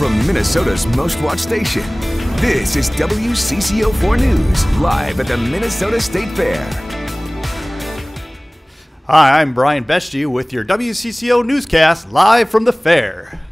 from Minnesota's most watched station. This is WCCO4 News, live at the Minnesota State Fair. Hi, I'm Brian Bestie with your WCCO newscast live from the fair.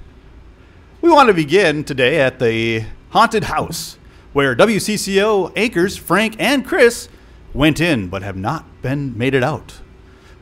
We want to begin today at the Haunted House, where WCCO anchors Frank and Chris went in but have not been made it out.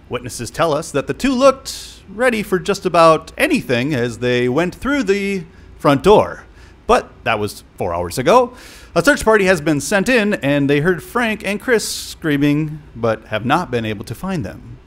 Witnesses tell us that the two looked ready for just about anything as they went through the front door. But that was four hours ago. A search party has been sent in, and they heard Frank and Chris screaming, but have not been able to find them.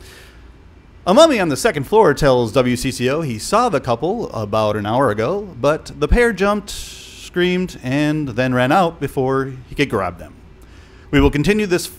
A mummy on the second floor tells WCCO he saw the couple about an hour ago, but the pair jumped, screamed, and then ran out before he could grab them. We will continue this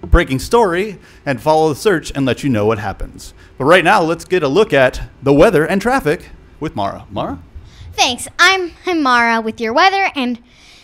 breaking story and follow the search and let you know what happens. But right now, let's get a look at the weather and traffic with Mara. Mara? Thanks. I'm Mara with your weather and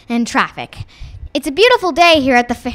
and traffic. It's a beautiful day here at the fair.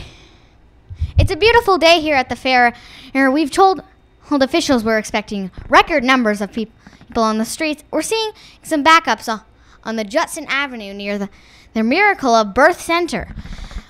It's a beautiful day here at the fair. Er, We've told told officials we're expecting record numbers of people on the streets. We're seeing some backups on, on the Judson Avenue near the the Miracle of Birth Center,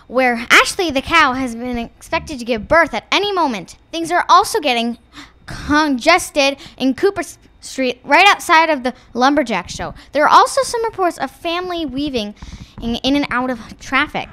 where Ashley the cow has been expected to give birth at any moment. Things are also getting congested in Coopers Street, right outside of the Lumberjack Show. There are also some reports of family weaving in, and out of traffic.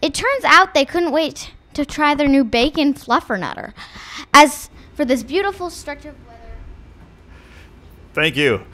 It turns out they couldn't wait to try their new bacon fluffernutter. As for this beautiful stretch of weather, Thank you.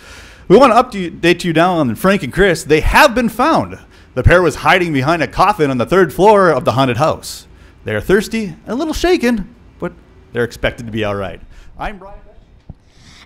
We want to update you now on Frank and Chris. They have been found. The pair was hiding behind a coffin on the third floor of the haunted house. They are thirsty, and a little shaken, but they're expected to be all right. I'm Brian.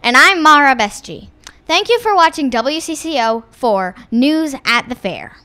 And I'm Mara Bestie. Thank you for watching WCCO for News at the Fair.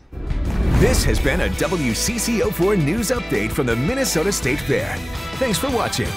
This has been a WCCO4 News Update from the Minnesota State Fair. Thanks for watching.